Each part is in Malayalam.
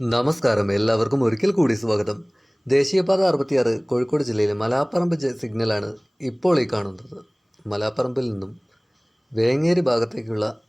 നമസ്കാരം. എല്ലാവർക്കും ഒരിക്കൽ കൂടി സ്വാഗതം. ദേശീയപാത അറുപത്തിയാറ് കോഴിക്കോട് ജില്ലയിലെ മലാപ്പറമ്പ് സിഗ്നലാണ് ഇപ്പോൾ ഈ കാണുന്നത്. മലാപ്പറമ്പിൽ നിന്നും വേങ്ങേരി ഭാഗത്തേക്കുള്ള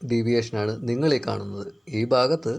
ഡീവിയേഷനാണ് നിങ്ങൾ ഈ കാണുന്നത്. ഈ ഭാഗത്ത്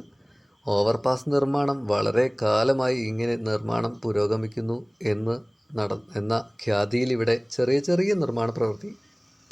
ഓവർപാസ് നിർമ്മാണം വളരെ കാലമായി ഇങ്ങനെ നിർമ്മാണം പുരോഗമിക്കുന്നു എന്ന് നട എന്ന ഖ്യാതിയിൽ ഇവിടെ ചെറിയ ചെറിയ നിർമ്മാണ പ്രവൃത്തി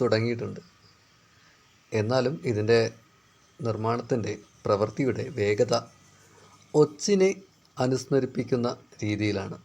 തുടങ്ങിയിട്ടുണ്ട്. എന്നാലും ഇതിന്റെ നിർമ്മാണത്തിന്റെ പ്രവൃത്തിയുടെ വേഗത ഒച്ചിനെ അനുസ്മരിപ്പിക്കുന്ന രീതിയിലാണ്.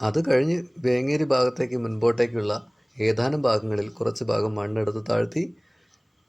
അത് കഴിഞ്ഞ് വേങ്ങേരി ഭാഗത്തേക്ക് മുൻപോട്ടേക്കുള്ള ഏതാനും ഭാഗങ്ങളിൽ കുറച്ച് ഭാഗം മണ്ണെടുത്ത് താഴ്ത്തി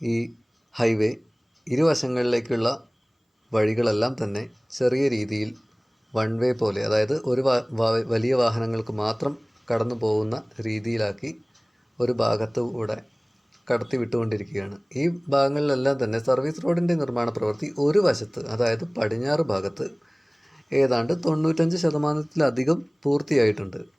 ഈ ഹൈവേ ഇരുവശങ്ങളിലേക്കുള്ള വഴികളെല്ലാം തന്നെ ചെറിയ രീതിയിൽ വൺ വേ പോലെ അതായത് ഒരു വലിയ വാഹനങ്ങൾക്ക് മാത്രം കടന്നു പോകുന്ന രീതിയിലാക്കി ഒരു ഭാഗത്തു കൂടെ കടത്തി വിട്ടുകൊണ്ടിരിക്കുകയാണ്. ഈ ഭാഗങ്ങളിലെല്ലാം തന്നെ സർവീസ് റോഡിന്റെ നിർമ്മാണ പ്രവൃത്തി ഒരു വശത്ത് അതായത് പടിഞ്ഞാറ് ഭാഗത്ത് ഏതാണ്ട് തൊണ്ണൂറ്റഞ്ച് ശതമാനത്തിലധികം പൂർത്തിയായിട്ടുണ്ട്.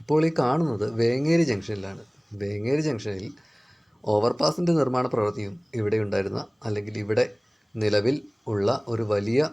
ഇപ്പോൾ ഈ കാണുന്നത് വേങ്ങേരി ജംഗ്ഷനിലാണ്. വേങ്ങേരി ജംഗ്ഷനിൽ ഓവർപാസിന്റെ നിർമ്മാണ പ്രവൃത്തിയും ഇവിടെ ഉണ്ടായിരുന്ന അല്ലെങ്കിൽ ഇവിടെ നിലവിൽ ഉള്ള ഒരു വലിയ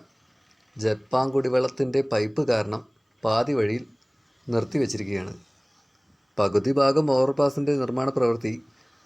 ജപ്പാൻ കുടിവെള്ളത്തിന്റെ പൈപ്പ് കാരണം പാതി വഴിയിൽ നിർത്തിവെച്ചിരിക്കുകയാണ്. പകുതി ഭാഗം ഓവർപാസിന്റെ നിർമ്മാണ പ്രവൃത്തി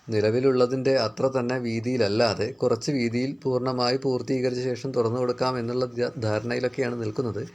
നിലവിലുള്ളതിന്റെ അത്ര തന്നെ വീതിയിലല്ലാതെ കുറച്ച് വീതിയിൽ പൂർണമായി പൂർത്തീകരിച്ച ശേഷം തുറന്നു കൊടുക്കാം എന്നുള്ള ധാരണയിലൊക്കെയാണ് നിൽക്കുന്നത്.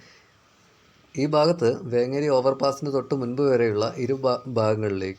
ഈ ഭാഗത്ത് വേങ്ങേരി ഓവർപാസിന് തൊട്ട് മുൻപ് വരെയുള്ള ഇരു ഭാഗങ്ങളിലേക്ക്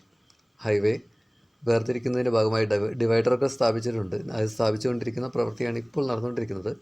ഹൈവേ വേർതിരിക്കുന്നതിന്റെ ഭാഗമായി ഡൈവ- ഡിവൈഡറൊക്കെ സ്ഥാപിച്ചിട്ടുണ്ട്. അത് സ്ഥാപിച്ചുകൊണ്ടിരിക്കുന്ന പ്രവൃത്തിയാണ് ഇപ്പോൾ നടന്നുകൊണ്ടിരിക്കുന്നത്.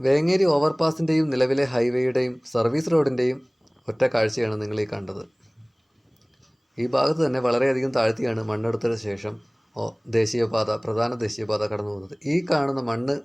വേങ്ങേരി ഓവർപാസിന്റെയും നിലവിലെ ഹൈവേയുടെയും സർവീസ് റോഡിന്റെയും ഒറ്റ കാഴ്ചയാണ് നിങ്ങൾ ഈ കണ്ടത്. ഈ ഭാഗത്ത് തന്നെ വളരെയധികം താഴ്ത്തിയാണ് മണ്ണെടുത്തതിന് ശേഷം ദേശീയപാത പ്രധാന ദേശീയപാത കടന്നു പോകുന്നത്. ഈ കാണുന്ന മണ്ണ്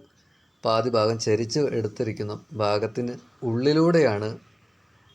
പാതി ഭാഗം ചരിച്ച് എടുത്തിരിക്കുന്ന ഭാഗത്തിന് ഉള്ളിലൂടെയാണ്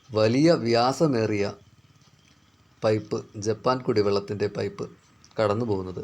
വലിയ വ്യാസമേറിയ പൈപ്പ് ജപ്പാൻ കുടിവെള്ളത്തിന്റെ പൈപ്പ് കടന്നു പോകുന്നത്.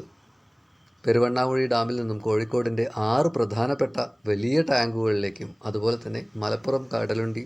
പെരുവണ്ണാമുഴി ഡാമിൽ നിന്നും കോഴിക്കോടിന്റെ ആറ് പ്രധാനപ്പെട്ട വലിയ ടാങ്കുകളിലേക്കും അതുപോലെ തന്നെ മലപ്പുറം കടലുണ്ടി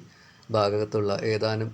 ഭാഗത്തുള്ള ഏതാനും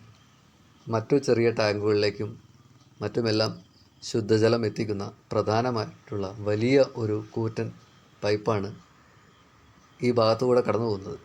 മറ്റു ചെറിയ ടാങ്കുകളിലേക്കും മറ്റുമെല്ലാം ശുദ്ധജലം എത്തിക്കുന്ന പ്രധാനമായിട്ടുള്ള വലിയ ഒരു കൂറ്റൻ പൈപ്പാണ് ഈ ഭാഗത്തുകൂടെ കടന്നു പോകുന്നത്.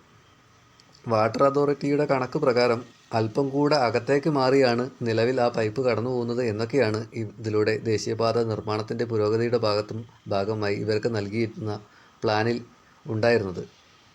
വാട്ടർ അതോറിറ്റിയുടെ കണക്ക് പ്രകാരം അല്പം കൂടെ അകത്തേക്ക് മാറിയാണ് നിലവിൽ ആ പൈപ്പ് കടന്നു പോകുന്നത് എന്നൊക്കെയാണ് ഇതിലൂടെ ദേശീയപാത നിർമ്മാണത്തിന്റെ പുരോഗതിയുടെ ഭാഗത്തും ഭാഗമായി ഇവർക്ക് നൽകിയിരുന്ന പ്ലാനിൽ ഉണ്ടായിരുന്നത്.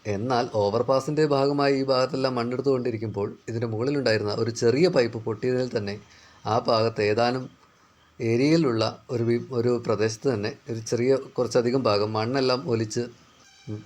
എന്നാൽ ഓവർപാസിന്റെ ഭാഗമായി ഈ ഭാഗത്തെല്ലാം മണ്ണെടുത്തുകൊണ്ടിരിക്കുമ്പോൾ ഇതിന്റെ മുകളിലുണ്ടായിരുന്ന ഒരു ചെറിയ പൈപ്പ് പൊട്ടിയതിൽ തന്നെ ആ ഭാഗത്ത് ഏതാനും ഏരിയയിലുള്ള ഒരു ഒരു പ്രദേശത്ത് തന്നെ ഒരു ചെറിയ കുറച്ചധികം ഭാഗം മണ്ണെല്ലാം ഒലിച്ച്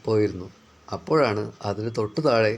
പോയിരുന്നു. അപ്പോഴാണ് അതിന് തൊട്ടു താഴെ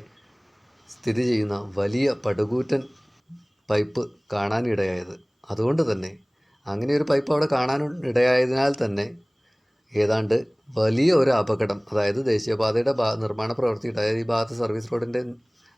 സ്ഥിതി ചെയ്യുന്ന വലിയ പടുകൂറ്റൻ പൈപ്പ് കാണാനിടയായത്. അതുകൊണ്ട് തന്നെ അങ്ങനെ ഒരു പൈപ്പ് അവിടെ കാണാൻ ഇടയായതിനാൽ തന്നെ ഏതാണ്ട് വലിയ ഒരു അപകടം അതായത് ദേശീയപാതയുടെ നിർമ്മാണ പ്രവൃത്തി അതായത് ഈ ഭാഗത്ത് സർവീസ് റോഡിന്റെ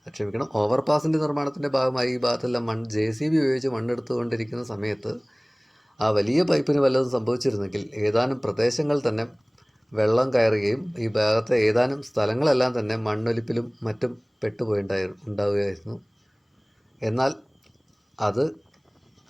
ക്ഷമിക്കണം ഓവർപാസിന്റെ നിർമ്മാണത്തിന്റെ ഭാഗമായി ഈ ഭാഗത്തെല്ലാം മണ്ണ് ജെ സി ബി ഉപയോഗിച്ച് മണ്ണെടുത്തുകൊണ്ടിരിക്കുന്ന സമയത്ത് ആ വലിയ പൈപ്പിന് വല്ലതും സംഭവിച്ചിരുന്നെങ്കിൽ ഏതാനും പ്രദേശങ്ങൾ തന്നെ വെള്ളം കയറുകയും ഈ ഭാഗത്തെ ഏതാനും സ്ഥലങ്ങളെല്ലാം തന്നെ മണ്ണൊലിപ്പിലും മറ്റും പെട്ടുപോയിണ്ടായി ഉണ്ടാവുകയായിരുന്നു. എന്നാൽ അത്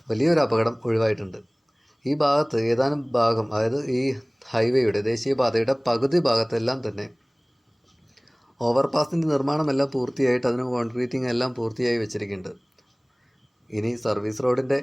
വലിയൊരു അപകടം ഒഴിവായിട്ടുണ്ട്. ഈ ഭാഗത്ത് ഏതാനും ഭാഗം അതായത് ഈ ഹൈവേയുടെ ദേശീയപാതയുടെ പകുതി ഭാഗത്തെല്ലാം തന്നെ ഓവർപാസിന്റെ നിർമ്മാണമെല്ലാം പൂർത്തിയായിട്ട് അതിന് കോൺക്രീറ്റിംഗ് എല്ലാം പൂർത്തിയായി വെച്ചിരിക്കുന്നുണ്ട്. ഇനി സർവീസ് റോഡിന്റെ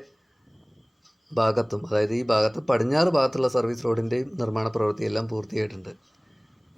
ഭാഗത്തും അതായത് ഈ ഭാഗത്ത് പടിഞ്ഞാറ് ഭാഗത്തുള്ള സർവീസ് റോഡിന്റെയും നിർമ്മാണ പ്രവൃത്തിയെല്ലാം പൂർത്തിയായിട്ടുണ്ട്.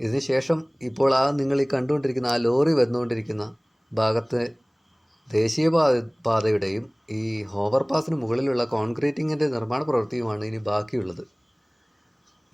ഇതിനുശേഷം ഇപ്പോൾ ആ നിങ്ങൾ ഈ കണ്ടുകൊണ്ടിരിക്കുന്ന ആ ലോറി വന്നുകൊണ്ടിരിക്കുന്ന ഭാഗത്തെ ദേശീയപാത പാതയുടെയും ഈ ഓവർപാസിന് മുകളിലുള്ള കോൺക്രീറ്റിങ്ങിന്റെ നിർമ്മാണ പ്രവൃത്തിയുമാണ് ഇനി ബാക്കിയുള്ളത്.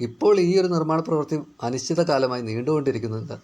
ഇപ്പോൾ ഈ ഒരു നിർമ്മാണ പ്രവൃത്തി അനിശ്ചിതകാലമായി നീണ്ടുകൊണ്ടിരിക്കുന്നത്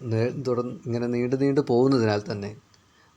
തുടർന്ന് ഇങ്ങനെ നീണ്ടു നീണ്ടു പോകുന്നതിനാൽ തന്നെ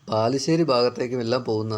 ബാലുശ്ശേരി ഭാഗത്തേക്കും എല്ലാം പോകുന്ന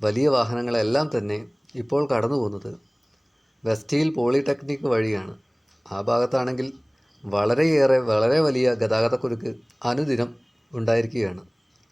വലിയ വാഹനങ്ങളെല്ലാം തന്നെ ഇപ്പോൾ കടന്നു പോകുന്നത് വെസ്റ്റ് ഹിൽ പോളിടെക്നിക് വഴിയാണ്. ആ ഭാഗത്താണെങ്കിൽ വളരെയേറെ വളരെ വലിയ ഗതാഗതക്കുരുക്ക് അനുദിനം ഉണ്ടായിരിക്കുകയാണ്.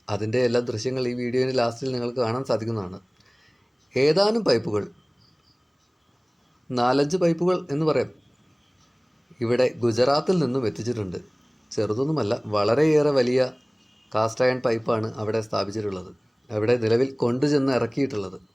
അതിന്റെ എല്ലാ ദൃശ്യങ്ങൾ ഈ വീഡിയോയുടെ ലാസ്റ്റിൽ നിങ്ങൾക്ക് കാണാൻ സാധിക്കുന്നതാണ്. ഏതാനും പൈപ്പുകൾ നാലഞ്ച് പൈപ്പുകൾ എന്ന് പറയാം ഇവിടെ ഗുജറാത്തിൽ നിന്നും എത്തിച്ചിട്ടുണ്ട്. ചെറുതൊന്നുമല്ല വളരെയേറെ വലിയ കാസ്റ്റ് അയൺ പൈപ്പാണ് അവിടെ സ്ഥാപിച്ചിട്ടുള്ളത്. അവിടെ നിലവിൽ കൊണ്ടുചെന്ന് ഇറക്കിയിട്ടുള്ളത്.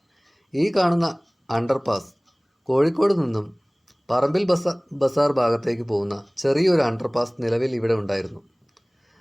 ഈ കാണുന്ന അണ്ടർപാസ് കോഴിക്കോട് നിന്നും പറമ്പിൽ ബസ ബസാർ ഭാഗത്തേക്ക് പോകുന്ന ചെറിയൊരു അണ്ടർപാസ് നിലവിൽ ഇവിടെ ഉണ്ടായിരുന്നു.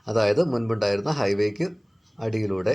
അതായത് മുൻപുണ്ടായിരുന്ന ഹൈവേക്ക് അടിയിലൂടെ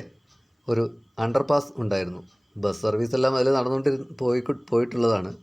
ഒരു അണ്ടർപാസ് ഉണ്ടായിരുന്നു. ബസ് സർവീസ് എല്ലാം അതിൽ നടന്നുകൊണ്ടിരു പോയി പോയിട്ടുള്ളതാണ്.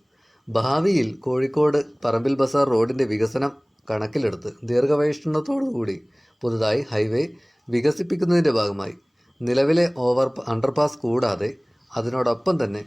ഭാവിയിൽ കോഴിക്കോട് പറമ്പിൽ ബസാർ റോഡിന്റെ വികസനം കണക്കിലെടുത്ത് ദീർഘവീക്ഷണത്തോടുകൂടി പുതുതായി ഹൈവേ വികസിപ്പിക്കുന്നതിന്റെ ഭാഗമായി നിലവിലെ ഓവർ അണ്ടർപാസ് കൂടാതെ അതിനോടൊപ്പം തന്നെ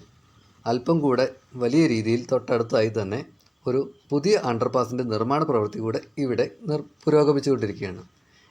അല്പം കൂടെ വലിയ രീതിയിൽ തൊട്ടടുത്തായി തന്നെ ഒരു പുതിയ അണ്ടർപാസിന്റെ നിർമ്മാണ പ്രവൃത്തി കൂടെ ഇവിടെ നിർ പുരോഗമിച്ചുകൊണ്ടിരിക്കുകയാണ്.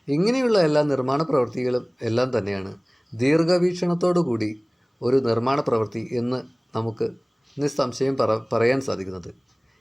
ഇങ്ങനെയുള്ള എല്ലാ നിർമ്മാണ പ്രവൃത്തികളും എല്ലാം തന്നെയാണ് ദീർഘവീക്ഷണത്തോടു കൂടി ഒരു നിർമ്മാണ പ്രവൃത്തി എന്ന് നമുക്ക് നിസ്സംശയം പറ പറയാൻ സാധിക്കുന്നത്.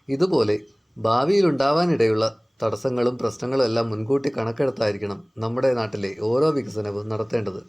ഇതുപോലെ ഭാവിയിലുണ്ടാവാനിടയുള്ള തടസ്സങ്ങളും പ്രശ്നങ്ങളും എല്ലാം മുൻകൂട്ടി കണക്കെടുത്തായിരിക്കണം നമ്മുടെ നാട്ടിലെ ഓരോ വികസനവും നടത്തേണ്ടത്.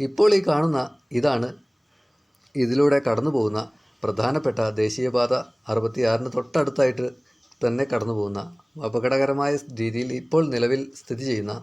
ഇപ്പോൾ ഈ കാണുന്ന ഇതാണ് ഇതിലൂടെ കടന്നു പോകുന്ന പ്രധാനപ്പെട്ട ദേശീയപാത അറുപത്തിയാറിന് തൊട്ടടുത്തായിട്ട് തന്നെ കടന്നു പോകുന്ന അപകടകരമായ രീതിയിൽ ഇപ്പോൾ നിലവിൽ സ്ഥിതി ചെയ്യുന്ന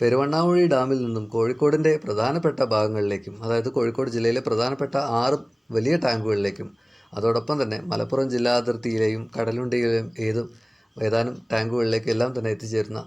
പെരുവണ്ണാമൊഴി ഡാമിൽ നിന്നും കോഴിക്കോടിന്റെ പ്രധാനപ്പെട്ട ഭാഗങ്ങളിലേക്കും അതായത് കോഴിക്കോട് ജില്ലയിലെ പ്രധാനപ്പെട്ട ആറ് വലിയ ടാങ്കുകളിലേക്കും അതോടൊപ്പം തന്നെ മലപ്പുറം ജില്ലാ അതിർത്തിയിലെയും കടലുണ്ടിയിലെയും ഏതും ഏതാനും ടാങ്കുകളിലേക്കും എല്ലാം തന്നെ എത്തിച്ചേരുന്ന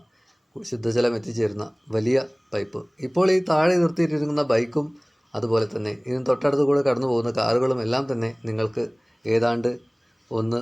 ശുദ്ധജലം എത്തിച്ചേരുന്ന വലിയ പൈപ്പ്. ഇപ്പോൾ ഈ താഴെ നിർത്തിയിട്ടിരിക്കുന്ന ബൈക്കും അതുപോലെ തന്നെ ഇതിന് തൊട്ടടുത്ത് കൂടെ കടന്നു പോകുന്ന കാറുകളും എല്ലാം തന്നെ നിങ്ങൾക്ക് ഏതാണ്ട് ഒന്ന്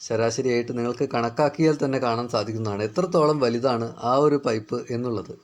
ശരാശരിയായിട്ട് നിങ്ങൾക്ക് കണക്കാക്കിയാൽ തന്നെ കാണാൻ സാധിക്കുന്നതാണ്. എത്രത്തോളം വലുതാണ് ആ ഒരു പൈപ്പ് എന്നുള്ളത്.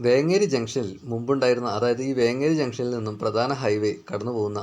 വേങ്ങേരി ജംഗ്ഷനിൽ മുമ്പുണ്ടായിരുന്ന അതായത് ഈ വേങ്ങേരി ജംഗ്ഷനിൽ നിന്നും പ്രധാന ഹൈവേ കടന്നു പോകുന്ന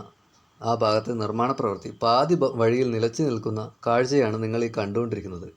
ആ ഭാഗത്തെ നിർമ്മാണ പ്രവൃത്തി പാതി വഴിയിൽ നിലച്ചു നിൽക്കുന്ന കാഴ്ചയാണ് നിങ്ങൾ ഈ കണ്ടുകൊണ്ടിരിക്കുന്നത്.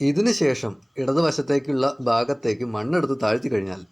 ഇതിനുശേഷം ഇടതുവശത്തേക്കുള്ള ഭാഗത്തേക്ക് മണ്ണെടുത്ത് താഴ്ത്തി കഴിഞ്ഞാൽ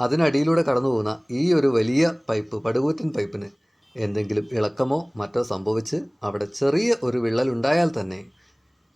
അതിനടിയിലൂടെ കടന്നു പോകുന്ന ഈ ഒരു വലിയ പൈപ്പ് പടുകൂറ്റൻ പൈപ്പിന് എന്തെങ്കിലും ഇളക്കമോ മറ്റോ സംഭവിച്ച് അവിടെ ചെറിയ ഒരു വിള്ളൽ ഉണ്ടായാൽ തന്നെ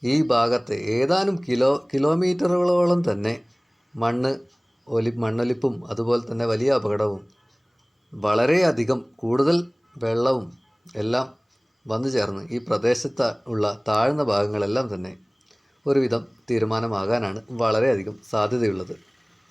ഈ ഭാഗത്തെ ഏതാനും കിലോ കിലോമീറ്ററുകളോളം തന്നെ മണ്ണ് ഒലി മണ്ണൊലിപ്പും അതുപോലെ തന്നെ വലിയ അപകടവും വളരെയധികം കൂടുതൽ വെള്ളവും എല്ലാം വന്നു ചേർന്ന് ഈ പ്രദേശത്ത് ഉള്ള താഴ്ന്ന ഭാഗങ്ങളെല്ലാം തന്നെ ഒരുവിധം തീരുമാനമാകാനാണ് വളരെയധികം സാധ്യതയുള്ളത്.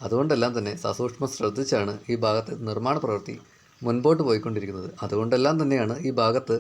അതുകൊണ്ടെല്ലാം തന്നെ സസൂക്ഷ്മം ശ്രദ്ധിച്ചാണ് ഈ ഭാഗത്ത് നിർമ്മാണ പ്രവൃത്തി മുൻപോട്ട് പോയിക്കൊണ്ടിരിക്കുന്നത്. അതുകൊണ്ടെല്ലാം തന്നെയാണ് ഈ ഭാഗത്ത്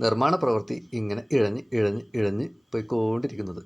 നിർമ്മാണ പ്രവൃത്തി ഇങ്ങനെ ഇഴഞ്ഞ് ഇഴഞ്ഞ് ഇഴഞ്ഞ് പോയിക്കൊണ്ടിരിക്കുന്നത്.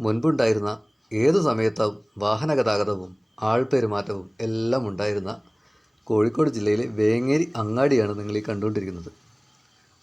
മുൻപുണ്ടായിരുന്ന ഏതു സമയത്തും വാഹന ഗതാഗതവും ആൾപെരുമാറ്റവും എല്ലാം ഉണ്ടായിരുന്ന കോഴിക്കോട് ജില്ലയിലെ വേങ്ങേരി അങ്ങാടിയാണ് നിങ്ങൾ ഈ കണ്ടുകൊണ്ടിരിക്കുന്നത്.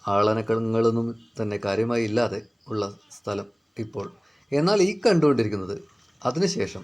ആളനക്കങ്ങളൊന്നും തന്നെ കാര്യമായി ഇല്ലാതെ ഉള്ള സ്ഥലം ഇപ്പോൾ. എന്നാൽ ഈ കണ്ടുകൊണ്ടിരിക്കുന്നത് അതിനുശേഷം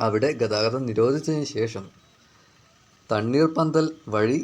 അവിടെ ഗതാഗതം നിരോധിച്ചതിന് ശേഷം തണ്ണീർപന്തൽ വഴി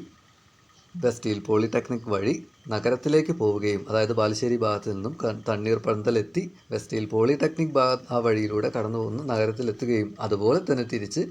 സ്റ്റീൽ പോളിടെക്നിക് വഴി നഗരത്തിലേക്ക് പോവുകയും അതായത് ബാലുശ്ശേരി ഭാഗത്ത് നിന്നും തണ്ണീർ പന്തലെത്തി എത്തി സ്റ്റീൽ പോളിടെക്നിക് ഭാഗ ആ വഴിയിലൂടെ കടന്നു പോകുന്ന നഗരത്തിലെത്തുകയും അതുപോലെ തന്നെ തിരിച്ച്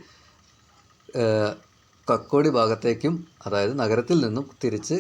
കക്കോടി ഭാഗത്തേക്കും അതായത് നഗരത്തിൽ നിന്നും തിരിച്ച്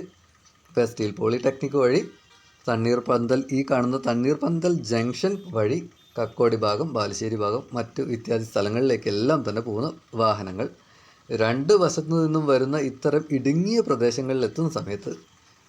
സ്റ്റീൽ പോളിടെക്നിക് വഴി തണ്ണീർ പന്തൽ ഈ കാണുന്ന തണ്ണീർ പന്തൽ ജംഗ്ഷൻ വഴി കക്കോടി ഭാഗം ബാലുശ്ശേരി ഭാഗം മറ്റു ഇത്യാദി സ്ഥലങ്ങളിലേക്കെല്ലാം തന്നെ പോകുന്ന വാഹനങ്ങൾ. രണ്ട് വശത്തു നിന്നും വരുന്ന ഇത്തരം ഇടുങ്ങിയ പ്രദേശങ്ങളിൽ എത്തുന്ന സമയത്ത്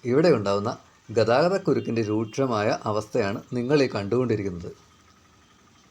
ഇവിടെ ഉണ്ടാകുന്ന ഗതാഗതക്കുരുക്കിന്റെ രൂക്ഷമായ അവസ്ഥയാണ് നിങ്ങൾ ഈ കണ്ടുകൊണ്ടിരിക്കുന്നത്.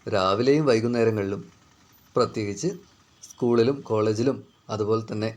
രാവിലെയും വൈകുന്നേരങ്ങളിലും പ്രത്യേകിച്ച് സ്കൂളിലും കോളേജിലും അതുപോലെ തന്നെ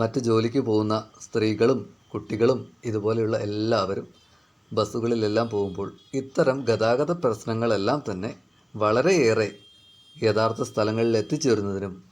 മറ്റ് ജോലിക്ക് പോകുന്ന സ്ത്രീകളും കുട്ടികളും ഇതുപോലെയുള്ള എല്ലാവരും ബസ്സുകളിലെല്ലാം പോകുമ്പോൾ ഇത്തരം ഗതാഗത പ്രശ്നങ്ങളെല്ലാം തന്നെ വളരെയേറെ യഥാർത്ഥ സ്ഥലങ്ങളിൽ എത്തിച്ചേരുന്നതിനും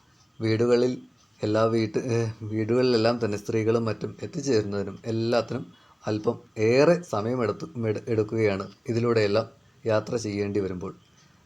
വീടുകളിൽ എല്ലാ വീട്ട് വീടുകളിലെല്ലാം തന്നെ സ്ത്രീകളും മറ്റും എത്തിച്ചേരുന്നതിനും എല്ലാത്തിനും അല്പം ഏറെ സമയമെടുത്ത് എടുക്കുകയാണ് ഇതിലൂടെയെല്ലാം യാത്ര ചെയ്യേണ്ടി വരുമ്പോൾ.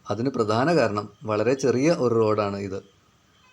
അതിന് പ്രധാന കാരണം വളരെ ചെറിയ ഒരു റോഡാണ് ഇത്.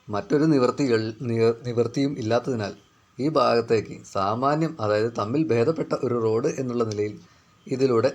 മറ്റൊരു നിവർത്തികൾ നിവ- നിവൃത്തിയും ഇല്ലാത്തതിനാൽ ഈ ഭാഗത്തേക്ക് സാമാന്യം അതായത് തമ്മിൽ ഭേദപ്പെട്ട ഒരു റോഡ് എന്നുള്ള നിലയിൽ ഇതിലൂടെ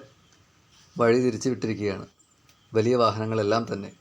വഴി തിരിച്ചു വിട്ടിരിക്കുകയാണ് വലിയ വാഹനങ്ങളെല്ലാം തന്നെ.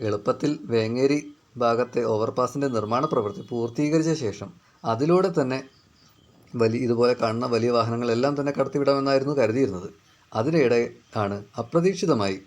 എളുപ്പത്തിൽ വേങ്ങേരി ഭാഗത്തെ ഓവർപാസിന്റെ നിർമ്മാണ പ്രവൃത്തി പൂർത്തീകരിച്ച ശേഷം അതിലൂടെ തന്നെ വലിയ ഇതുപോലെ കാണുന്ന വലിയ വാഹനങ്ങളെല്ലാം തന്നെ കടത്തിവിടാമെന്നായിരുന്നു കരുതിയിരുന്നത്. അതിനിടെ ആണ് അപ്രതീക്ഷിതമായി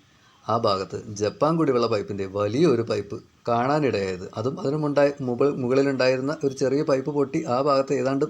ആ ഭാഗത്ത് ജപ്പാൻ കുടിവെള്ള പൈപ്പിന്റെ വലിയൊരു പൈപ്പ് കാണാനിടയായത്. അതും മുകൾ മുകളിലുണ്ടായിരുന്ന ഒരു ചെറിയ പൈപ്പ് പൊട്ടി ആ ഭാഗത്ത് ഏതാണ്ട്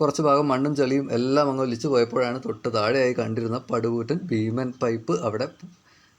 കുറച്ച് ഭാഗം മണ്ണും ചെളിയും എല്ലാം അങ്ങ് ഒലിച്ചു പോയപ്പോഴാണ് തൊട്ട് താഴെയായി കണ്ടിരുന്ന പടുകൂറ്റൻ ഭീമൻ പൈപ്പ് അവിടെ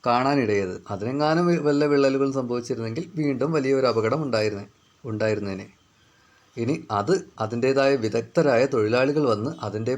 കാണാനിടയത്. അതിനെങ്ങാനും വല്ല വിള്ളലുകൾ സംഭവിച്ചിരുന്നെങ്കിൽ വീണ്ടും വലിയൊരു അപകടം ഉണ്ടായിരുന്നേ ഉണ്ടായിരുന്നേനെ. ഇനി അത് അതിന്റേതായ വിദഗ്ധരായ തൊഴിലാളികൾ വന്ന് അതിന്റെ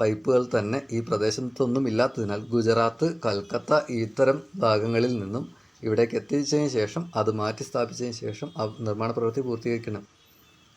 പൈപ്പുകൾ തന്നെ ഈ പ്രദേശത്തൊന്നും ഇല്ലാത്തതിനാൽ ഗുജറാത്ത് കൽക്കത്ത ഇത്തരം ഭാഗങ്ങളിൽ നിന്നും ഇവിടേക്ക് എത്തിച്ചതിന് ശേഷം അത് മാറ്റി സ്ഥാപിച്ചതിന് ശേഷം നിർമ്മാണ പ്രവൃത്തി പൂർത്തീകരിക്കണം.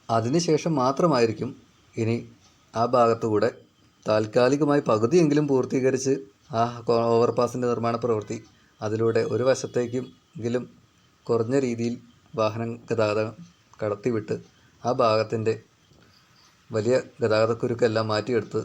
അതിനുശേഷം മാത്രമായിരിക്കും ഇനി ആ ഭാഗത്തുകൂടെ താൽക്കാലികമായി പകുതിയെങ്കിലും പൂർത്തീകരിച്ച് ആ ഓവർപാസിന്റെ നിർമ്മാണ പ്രവൃത്തി അതിലൂടെ ഒരു വശത്തേക്കും എങ്കിലും കുറഞ്ഞ രീതിയിൽ വാഹന ഗതാഗതം കടത്തിവിട്ട് ആ ഭാഗത്തിന്റെ വലിയ ഗതാഗതക്കുരുക്കെല്ലാം മാറ്റിയെടുത്ത്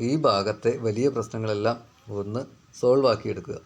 ഈ ഭാഗത്തെ വലിയ പ്രശ്നങ്ങളെല്ലാം ഒന്ന് സോൾവ് ആക്കിയെടുക്കുക.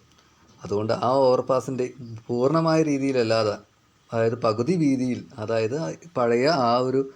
അതുകൊണ്ട് ആ ഓവർപാസിന്റെ പൂർണമായ രീതിയിലല്ലാതെ അതായത് പകുതി വീതിയിൽ അതായത് പഴയ ആ ഒരു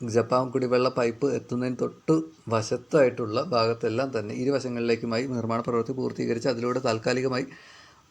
ജപ്പാൻ കുടിവെള്ള പൈപ്പ് എത്തുന്നതിന് തൊട്ട് വശത്തായിട്ടുള്ള ഭാഗത്തെല്ലാം തന്നെ ഇരുവശങ്ങളിലേക്കുമായി നിർമ്മാണ പ്രവൃത്തി പൂർത്തീകരിച്ച് അതിലൂടെ താൽക്കാലികമായി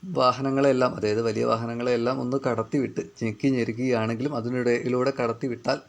വാഹനങ്ങളെല്ലാം അതായത് വലിയ വാഹനങ്ങളെല്ലാം ഒന്ന് കടത്തിവിട്ട് ഞെക്കി ഞെരുക്കുകയാണെങ്കിലും അതിനിടയിലൂടെ കടത്തിവിട്ടാൽ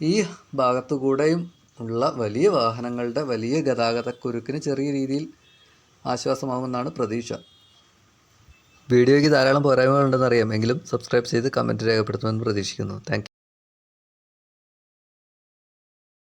ഈ ഭാഗത്തുകൂടെയും ഉള്ള വലിയ വാഹനങ്ങളുടെ വലിയ ഗതാഗതക്കുരുക്കിന് ചെറിയ രീതിയിൽ ആശ്വാസമാകുമെന്നാണ് പ്രതീക്ഷ. വീഡിയോയ്ക്ക് ധാരാളം പോരായ്മകളുണ്ടെന്ന് അറിയാം എങ്കിലും സബ്സ്ക്രൈബ് ചെയ്ത് കമന്റ് രേഖപ്പെടുത്തുമെന്ന് പ്രതീക്ഷിക്കുന്നു. താങ്ക്